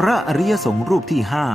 พระอริยสงฆ์รูปที่ห้า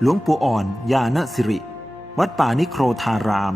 หลวงปู่อ่อนยานสิริ วัดป่านิโครธาราม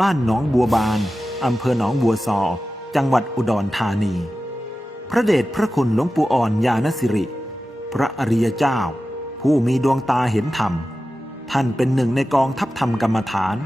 บ้านหนองบัวบาน อำเภอหนองบัวซอ จังหวัดอุดรธานี พระเดชพระคุณหลวงปู่อ่อนยานสิริ พระอริยเจ้า ผู้มีดวงตาเห็นธรรม ท่านเป็นหนึ่งในกองทัพธรรมกรรมฐาน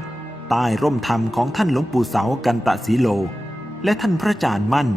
ใต้ร่มธรรมของท่านหลวงปู่เสากันตะสีโล และท่านพระอาจารย์มั่น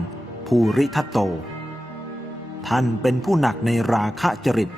ภูริทัตโต ท่านเป็นผู้หนักในราคะจริต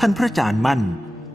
ท่านพระอาจารย์มั่น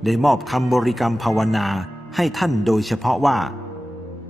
ได้มอบคำบริกรรมภาวนาให้ท่านโดยเฉพาะว่า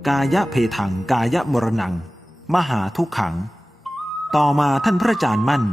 กายะเพทังกายะมรณัง มหาทุกขัง ต่อมาท่านพระอาจารย์มั่น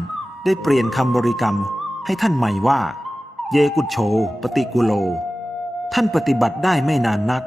ได้เปลี่ยนคำบริกรรมให้ท่านใหม่ว่า เยกุโช ปฏิกุโล ท่านปฏิบัติได้ไม่นานนัก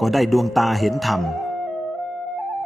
ก็ได้ดวงตาเห็นธรรม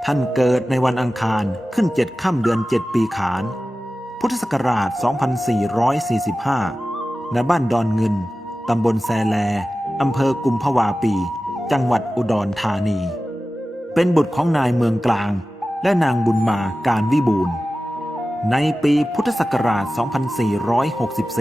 ท่านเกิดในวันอังคารขึ้นเจ็ดค่ำเดือนเจ็ดปีขาน พุทธศักราช 2445 ณบ้านดอนเงิน ตำบลแซแล อำเภอกุมภาวาปี จังหวัดอุดรธานี เป็นบุตรของนายเมืองกลาง และนางบุญมาการวิบูลย์ในปีพุทธศักราช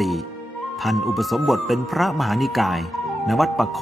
2464 ท่านอุปสมบทเป็นพระมหานิกาย ณ วัดปะโค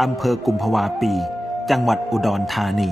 อำเภอกุมภาวาปี จังหวัดอุดรธานี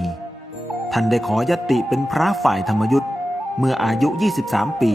ท่านได้ขอยติเป็นพระฝ่ายธรรมยุทธ์เมื่ออายุ 23 ปี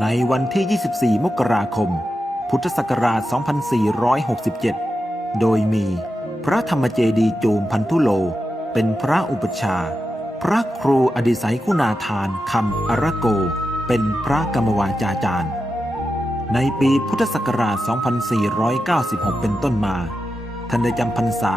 ในวันที่ 24 มกราคม พุทธศักราช 2467 โดยมีพระธรรมเจดีย์จูมพันธุโล เป็นพระอุปชา พระครูอดิศัยคุณาทานคำอรโก เป็นพระกรรมวาจาจารย์ ในปีพุทธศักราช 2496 เป็นต้นมาท่านได้จำพรรษา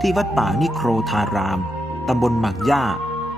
ที่วัดป่านิโครธาราม ตำบลหมักย่า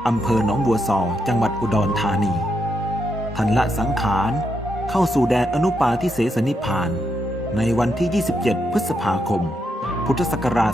อำเภอหนองบัวซอ จังหวัดอุดรธานี ท่านละสังขาร เข้าสู่แดนอนุปาทิเสสนิพาน ในวันที่ 27 พฤษภาคม พุทธศักราช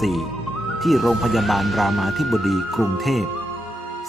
2524 ที่โรงพยาบาลรามาธิบดีกรุงเทพ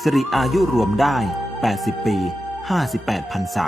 สิริอายุรวมได้ 80 ปี 58พรรษา